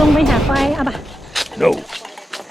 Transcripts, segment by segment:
ลงไปหาไฟอะปะ No.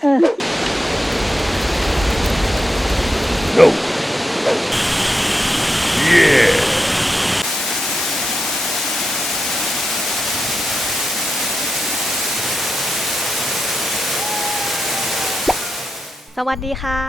เออ No. Yeah. สวัสดีค่ะ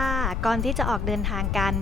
ก่อนที่จะออกเดินทางกัน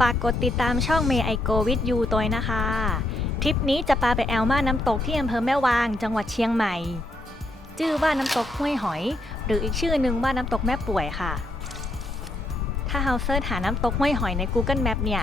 ฝากกดติดตามช่อง May I Go with you ตัวนะคะ ทริปนี้จะพาไปแอลมาน้ำตกที่อำเภอแม่วาง จังหวัดเชียงใหม่ ชื่อว่าน้ำตกห้วยหอย หรืออีกชื่อหนึ่งว่าน้ำตกแม่ป่วยค่ะ ถ้าเฮาเซิร์ชหาน้ำตกห้วยหอยใน Google Map เนี่ย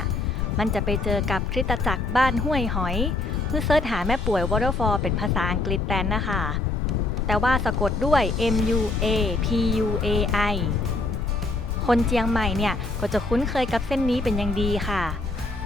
มันจะไปเจอกับคริสตจักรบ้านห้วยหอยเพื่อเซิร์ชหาแม่ป่วย Waterfall เป็นภาษาอังกฤษแทนนะคะ แต่ว่าสะกดด้วย M U A P U A I คนเจียงใหม่เนี่ยก็จะคุ้นเคยกับเส้นนี้เป็นอย่างดีค่ะ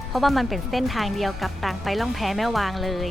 เพราะว่ามันเป็นเส้นทางเดียวกับทางไปล่องแพแม่วางเลย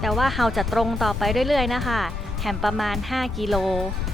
แต่ว่าเราจะตรงต่อไปเรื่อยๆนะคะแหมประมาณ 5 กิโล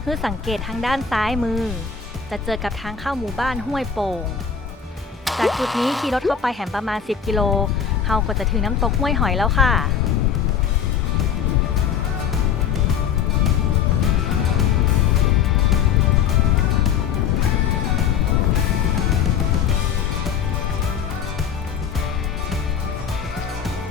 เพื่อสังเกตทางด้านซ้ายมือ จะเจอกับทางเข้าหมู่บ้านห้วยโป่ง จากจุดนี้ขี่รถเข้าไปแหมประมาณ 10 กิโลเราก็จะถึงน้ำตกห้วยหอยแล้วค่ะ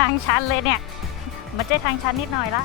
ทางชันเลยเนี่ย มันจะทางชันนิดหน่อยละ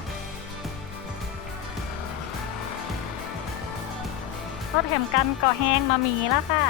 รถเห็มกันก็แห้งมามีแล้วค่ะ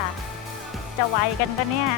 จะไวกันก็เนี่ย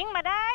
คิงมาได้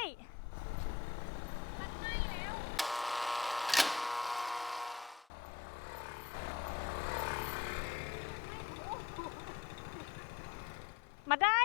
มาได้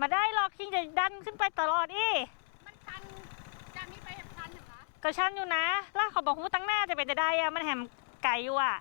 มาได้หรอกคิงจะดันขึ้นไปตลอดอีมันชันจากนี้ไปชันเหรอคะก็ชันอยู่นะล่าเขาบอกว่าตั้งหน้าจะเป็นจะได้อะมันแหมไก่อยู่อะ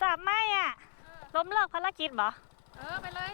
สาบไหมอะล้มเลิกภารกิจบ่ เออไปเลย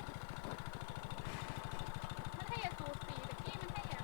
มันให้อย่าสูสีแบบนี้มันให้อย่า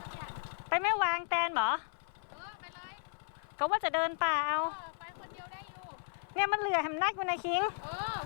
สักอย่างไปไม่วางแตนบ่เออไปเลยก็ว่าจะเดินป่าเอา เออไปคนเดียวได้อยู่เนี่ยมันเหลือแหมนักอยู่ในคิง เออ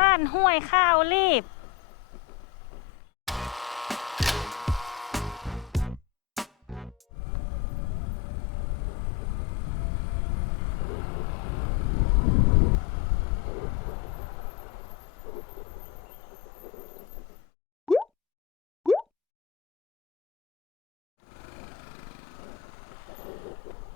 บ้านห้วยข้าวรีบ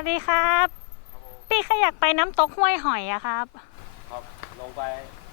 วัสดีครับ พี่ขยักไปน้ำตกห้วยหอยอะครับ ครับลงไป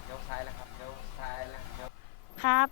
เลี้ยวซ้ายแล้วครับเลี้ยวซ้ายแล้วเลี้ยวครับ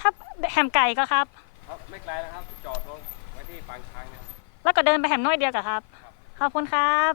ถ้าแฮมไก่ก็ครับ ครับไม่ไกลแล้วครับ จอดรถไว้ที่ปางช้างนะครับ แล้วก็เดินไปแฮมน้อยเดียวกับครับ ขอบคุณครับ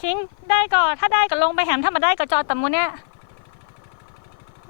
คิงได้ก็ ถ้าได้ก็ลงไปแฮมถ้ามาได้ก็จอดตำมูเนี่ย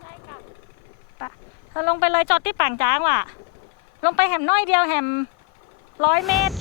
ได้ค่ะปะเธอลงไปเลยจอดที่ป่างจ้างว่ะ ลงไปแฮมน้อยเดียวแฮมร้อยเมตร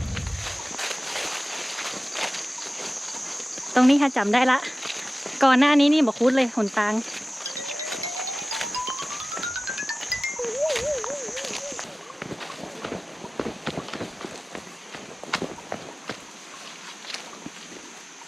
ตรงนี้ค่ะจำได้ละ ก่อนหน้านี้นี่บอกคุ้นเลยหนตาง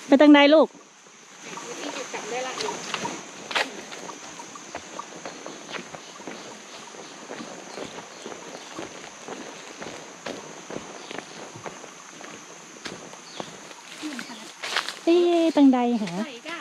ไปตังใดลูก ที่จุดกลับได้ละ เอ๊ะตังใดหา ไหนก้า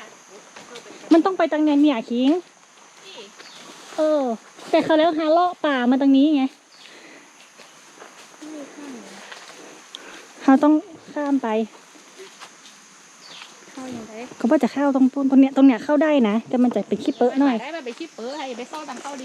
มันต้องไปตังไหนเนี่ยคิงที่เออ แต่เขาแล้วหาเลาะป่ามาตรงนี้ไงเขาต้องข้ามไป เข้าอย่างไรเขาว่าจะเข้าตรงตรงเนี้ยตรงเนี้ยเข้าได้นะ แต่มันจะเป็นขี้เปอะหน่อย ได้มาไปคิดเปิ้ลให้ไปซ่อทางเข้าดี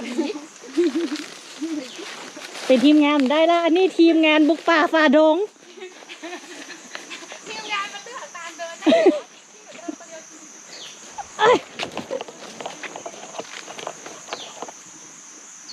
เป็นทีมงานได้ละอันนี้ทีมงานบุกป่าฝ่าดง ทีมงานมาเตือนตามเดินได้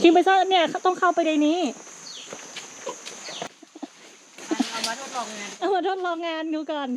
ทีมไปซ่อนเนี่ยต้องเข้าไปในนี้เอามาทดลองงานเอามาทดลองงานดูก่อน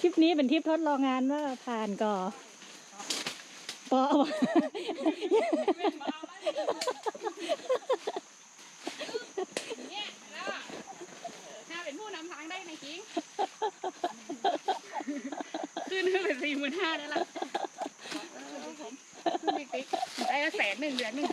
ทริปนี้เป็นทริปทดลองงานว่าผ่านก่อปอวะเนี่ยแล้วถ้าเป็นผู้นำทางได้ในจริง ขึ้นเป็นสี่หมื่นห้าได้ละขึ้นติ๊กได้ละแสนหนึ่งเดือนหนึ่ง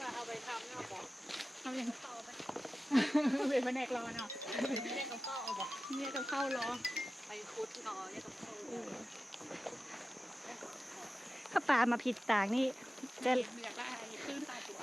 ว่าเอาไปทำเนาะบอกทำยังเป็นแผนกรอเนาะเนี่ยกับข้าวเอาบอกเนี่ยกับข้าวรอคุดหน่อยกับเขาถ้าปลามาผิดต่างนี่จะเดือดได้ตื้นตาตัว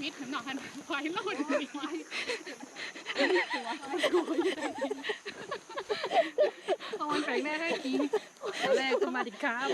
ไฟฟิตหน่อยไฟโลดไฟหัวตอนแปลงแม่ให้กินแรกก็มาดิครับ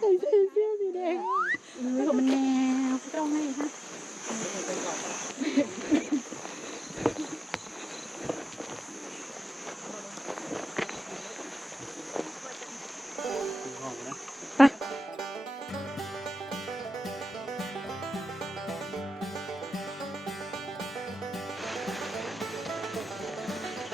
ใส่เสื้อสีแดงเออมันแนวต้องให้ฮะ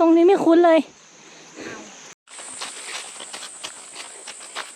ตรงนี้ไม่คุ้นเลย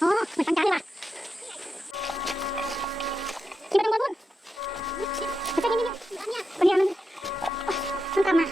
อ๋อเหมือนทางการเลยว่ะกินไปตรงบนนู่นไปนี่นี่นี่ไปนี่มันมันกลับมา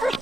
เอ้ย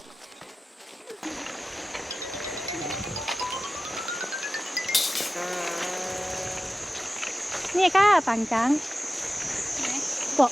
นี่ก้าปังจังบอก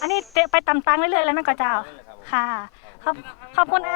อันนี้เตะ ไปตำตังเรื่อยๆเลยแม่ก่อเจ้า ค่ะ ขอบขอบคุณอ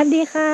วัสดีค่ะ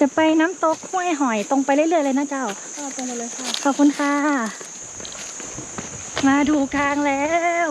จะไปน้ำตกห้วยหอยตรงไปเรื่อยๆเลยนะเจ้าก็ตรงไปเลยค่ะ ขอบคุณค่ะ มาถูกทางแล้ว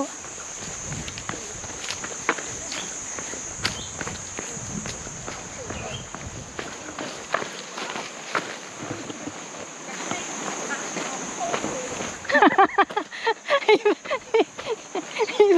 ให้พ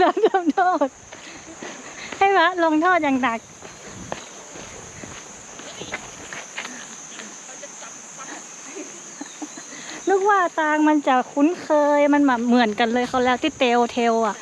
ระลงโทษ ให้พระลงโทษอย่างหนักนึกว่าตางมันจะคุ้นเคยมันแบบเหมือนกันเลยเขาแล้วที่เตลเทลอะ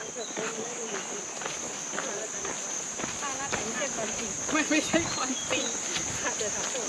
ไม่ไม่ใช่ความจริงค่ะเดี๋ยวทำ ถ้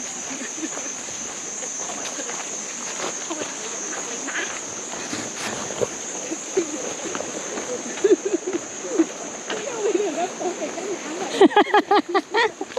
า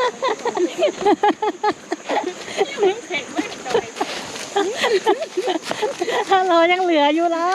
เรายังเหลืออยู่ละ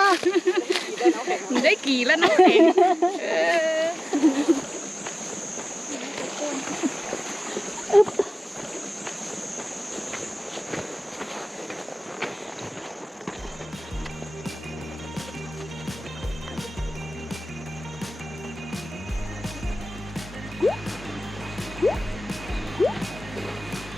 ได้กี่แล้วน้องเอง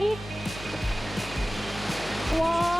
ยว้า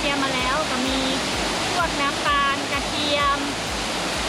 เตรียมมาแล้วก็มีพวกน้ำตาลกระเทียม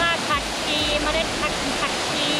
รากผักชีเมล็ดผักผักชี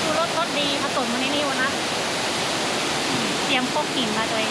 ชูรสรสดีผสมมาในนี้วะนะเตรียมพกหินมาเลย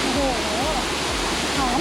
โอ้โหหอม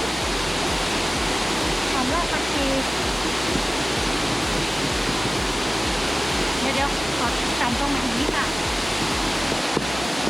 หอมรากผักชีเดี๋ยวเดี๋ยวขอตามตรงไหนนี้ค่ะ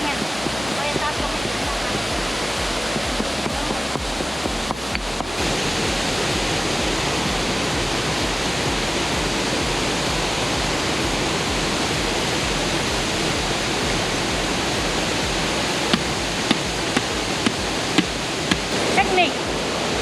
แม่ไปตามตรงนี้นะคะ คนิค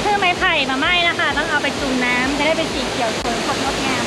เพื่อไม้ไผ่มาไหม้นะคะ ต้องเอาไปจุ่มน้ำจะได้เป็นสีเขียวสวยสดงดงาม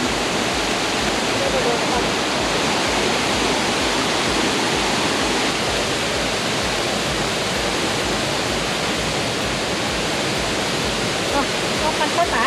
โอ้โอ้ปันต้นหมา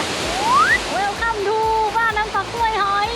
เวลคัมทูบ้านน้ำตกกล้วยหอย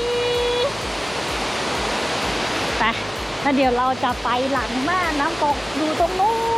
ไปแล้วเดี๋ยวเราจะไปหลังบ้านน้ำตกอยู่ตรงนู้น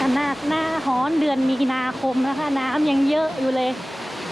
ขนาดหน้าฮ้อนเดือนมีนาคมนะคะ น้ำยังเยอะอยู่เลย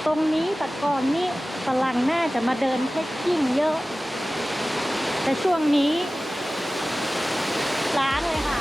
ตรงนี้แต่ก่อนนี้ฝรั่งน่าจะมาเดินเทคกิ้งเยอะ แต่ช่วงนี้ล้างเลยค่ะ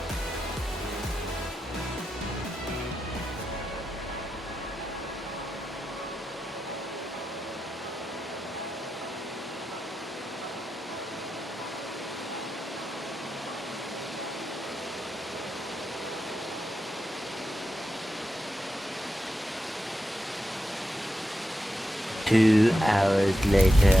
Two hours later.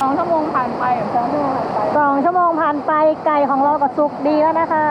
สองชั่วโมงผ่านไปสองชั่วโมงผ่านไปสองชั่วโมงผ่านไปไก่ของเราก็สุกดีแล้วนะคะ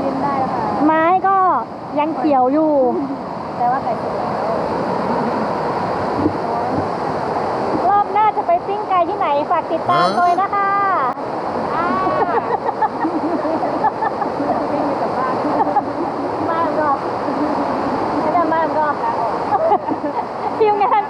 กินได้ค่ะ ไม้ก็ยังเขียวอยู่ แต่ว่าไก่สุกแล้วรอบหน้าจะไปปิ้งไก่ที่ไหนฝากติดตามด้วยนะคะ อ่า ทีมงาน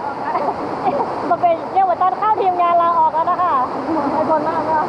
มาเป็นเรียกว่าตอนเข้าทีมงานลาออกแล้วนะคะไอ้คนมากเนาะ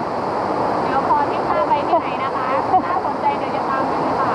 เดี๋ยวพอที่หน้าไปที่ไหนนะคะถ้าสนใจเดี๋ยวจะตามไปค่ะ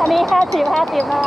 อันนี้ห้าสิบห้าสิบค่ะ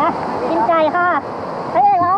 นะกินไก่ค่ะเฮ้ยเหรอ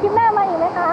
กินแม่มาอีกไหมคะ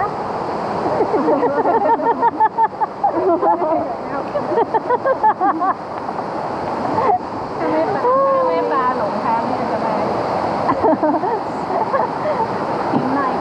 กินหน่อย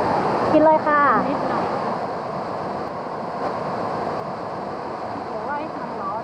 กินเลยค่ะ นิดหน่อยเดี๋ยวว่าให้ทำร้อน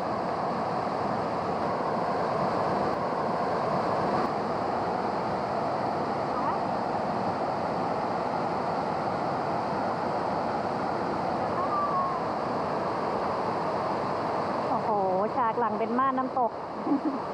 โอ้โห ฉากหลังเป็นม่านน้ำตก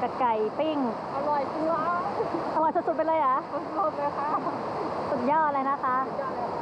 กับไก่ปิ้ง อร่อยจริงเหรอ อร่อยสุดๆไปเลยเหรอะสดๆเลยค่ะสุดยอดเลยนะคะยอดเลยค่ะ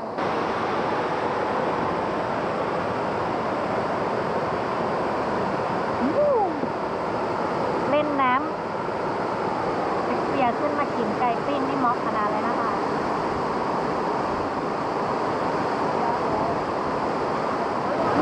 เล่นน้ำเปียกๆขึ้นมากินไก่ปิ้งนี่เหมอกขนาดเลยนะคะ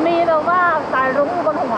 มีแต่ว่าสายรุ้งบนหัว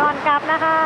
ก่อนกลับนะคะ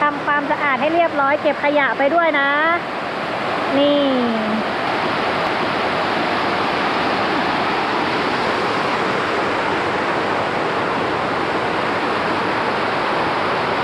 ทำ ความสะอาดให้เรียบร้อยเก็บขยะไปด้วยนะ นี่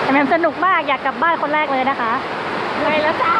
แต่มันสนุกมากอยากกลับบ้านคนแรกเลยนะคะไงแล้วจ้า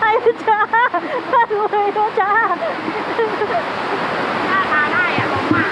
ไอ้จ้าเลยแล้วจ้าหน้าตาได้อะลงมา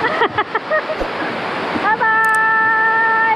บ๊ายบาย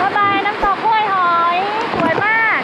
บ๊ายบาย น้ำตกห้วยหอย สวยมาก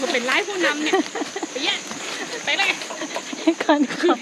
มันเป็นไล่ผู้นำเนี่ยไปเยี่ยไปเลย ก่อนขับ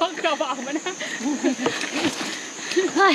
พอเกือบออกมานะ เฮ้ย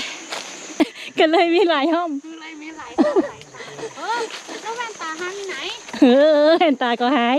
ก็เลยมีหลายห้องคืออะไรมีหลายตาหลายตาเออแล้วแว่นตาหาที่ไหนเออเห็นตาก็หาย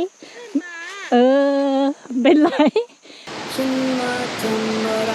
ตาเออ เป็นไรฉันมาทำอะไร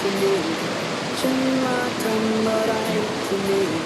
ที่นี่ฉันมาทำอะไรที่นี่